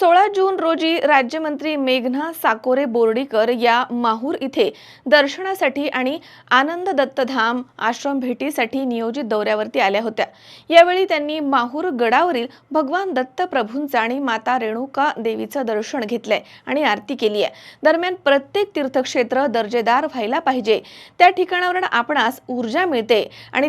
सोळा जून रोजी राज्यमंत्री मेघना साकोरे बोर्डीकर या माहूर इथे दर्शनासाठी आणि आनंद दत्तधाम आश्रम भेटीसाठी नियोजित दौऱ्यावरती आल्या होत्या. यावेळी त्यांनी माहूर गडावरील भगवान दत्त प्रभूंचा आणि माता रेणुका देवीचं दर्शन घेतलंय आणि आरती केली आहे. दरम्यान प्रत्येक तीर्थक्षेत्र दर्जेदार व्हायला पाहिजे. त्या ठिकाणावरून आपणास ऊर्जा मिळते आणि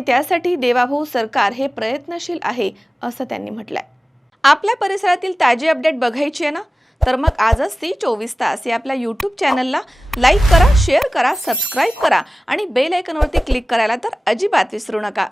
त्यासाठी देवाभाऊ सरकार हे प्रयत्नशील आहे असं त्यांनी म्हटलंय. आपल्या परिसरातील ताजी अपडेट बघायची आहे ना? तर मग आजच ती चोवीस तास या आपल्या यूट्यूब चॅनलला लाईक करा शेअर करा सबस्क्राईब करा आणि बेल आयकनवरती क्लिक करायला तर अजिबात विसरू नका.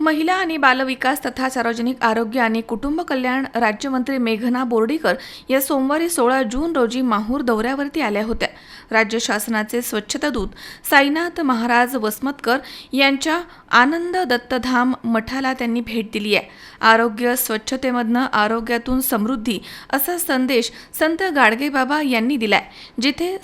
महिला आणि बालविकास तथा सार्वजनिक आरोग्य आणि कुटुंब कल्याण राज्यमंत्री मेघना बोर्डीकर या सोमवारी सोळा जून रोजी माहूर दौऱ्यावरती आल्या होत्या. राज्य शासनाचे स्वच्छता दूत साईनाथ महाराज वसमतकर यांच्या आनंद दत्तधाम मठाला त्यांनी भेट दिली आहे. आरोग्य स्वच्छतेमधनं आरोग्यातून समृद्धी असा संदेश संत गाडगेबाबा यांनी दिलाय. जिथे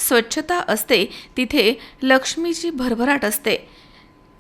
स्वच्छता असते तिथे लक्ष्मीची भरभराट असते.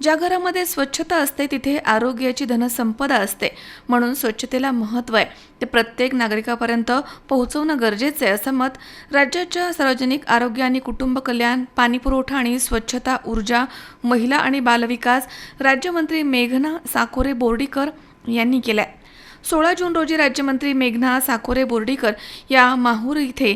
ज्या घरामध्ये स्वच्छता असते तिथे आरोग्याची धनसंपदा असते. म्हणून स्वच्छतेला महत्त्व आहे. ते प्रत्येक नागरिकापर्यंत पोहोचवणं गरजेचं आहे असं मत राज्याच्या सार्वजनिक आरोग्य आणि कुटुंब कल्याण पाणीपुरवठा आणि स्वच्छता ऊर्जा महिला आणि बालविकास राज्यमंत्री मेघना साकोरे बोर्डीकर यांनी केलं आहे सोळा जून रोजी राज्यमंत्री मेघना साकोरे बोर्डीकर या माहूर इथे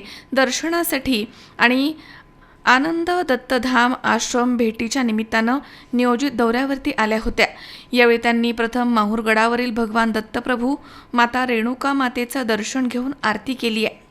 दर्शनासाठी आणि आनंद दत्तधाम आश्रम भेटीच्या निमित्तानं नियोजित दौऱ्यावरती आल्या होत्या. यावेळी त्यांनी प्रथम माहूरगडावरील भगवान दत्तप्रभू माता रेणुका मातेचं दर्शन घेऊन आरती केली आहे.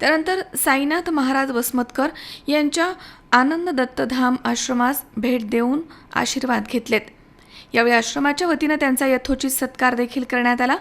त्यानंतर साईनाथ महाराज वसमतकर यांच्या आनंद दत्तधाम आश्रमास भेट देऊन आशीर्वाद घेतलेत. यावेळी आश्रमाच्या वतीनं त्यांचा यथोचित सत्कार देखील करण्यात आला.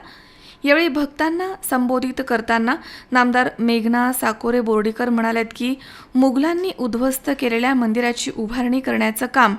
यावेळी भक्तांना संबोधित करताना नामदार मेघना साकोरे बोर्डीकर म्हणाल्यात की मुघलांनी उद्ध्वस्त केलेल्या मंदिराची उभारणी करण्याचं काम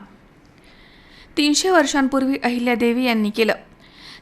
तीनशे वर्षांपूर्वी अहिल्यादेवी यांनी केलं.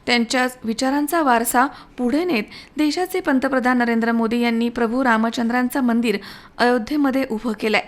त्यांच्या विचारांचा वारसा पुढे नेत देशाचे पंतप्रधान नरेंद्र मोदी यांनी प्रभू रामचंद्रांचं मंदिर अयोध्येमध्ये उभं केलंय.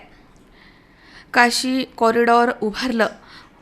काशी कॉरिडॉर उभारलं.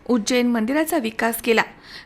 उज्जैन मंदिराचा विकास केला.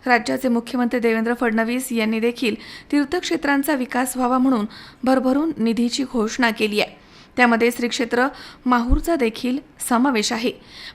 राज्याचे मुख्यमंत्री देवेंद्र फडणवीस यांनी देखील तीर्थक्षेत्रांचा विकास व्हावा म्हणून भरभरून निधीची घोषणा केली आहे. त्यामध्ये श्रीक्षेत्र माहूरचा देखील समावेश आहे.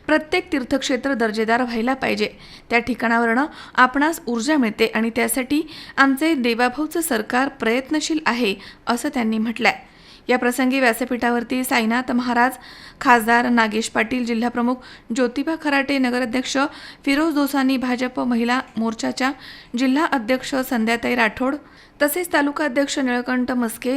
प्रत्येक तीर्थक्षेत्र दर्जेदार व्हायला पाहिजे. त्या ठिकाणावरनं आपणास ऊर्जा मिळते आणि त्यासाठी आमचे देवाभाऊचं सरकार प्रयत्नशील आहे असं त्यांनी म्हटलंय. आहे प्रसंगी व्यासपीठावरती साईनाथ महाराज खासदार नागेश पाटील जिल्हाप्रमुख ज्योतिबा खराटे नगराध्यक्ष फिरोज दोसानी भाजप महिला मोर्चाच्या जिल्हा अध्यक्ष संध्याताई राठोड तसेच तालुका अध्यक्ष निळकंठ मस्के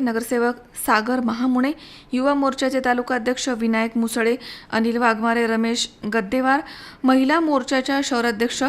नगरसेवक सागर महामुणे युवा मोर्चाचे तालुका अध्यक्ष विनायक मुसळे अनिल वाघमारे रमेश गद्देवार महिला मोर्चाच्या शहराध्यक्ष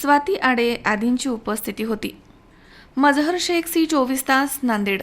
स्वाती आडे आदींची उपस्थिती होती. मजहर शेख सी चोवीस तास नांदेड